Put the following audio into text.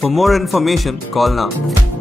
For more information, call now.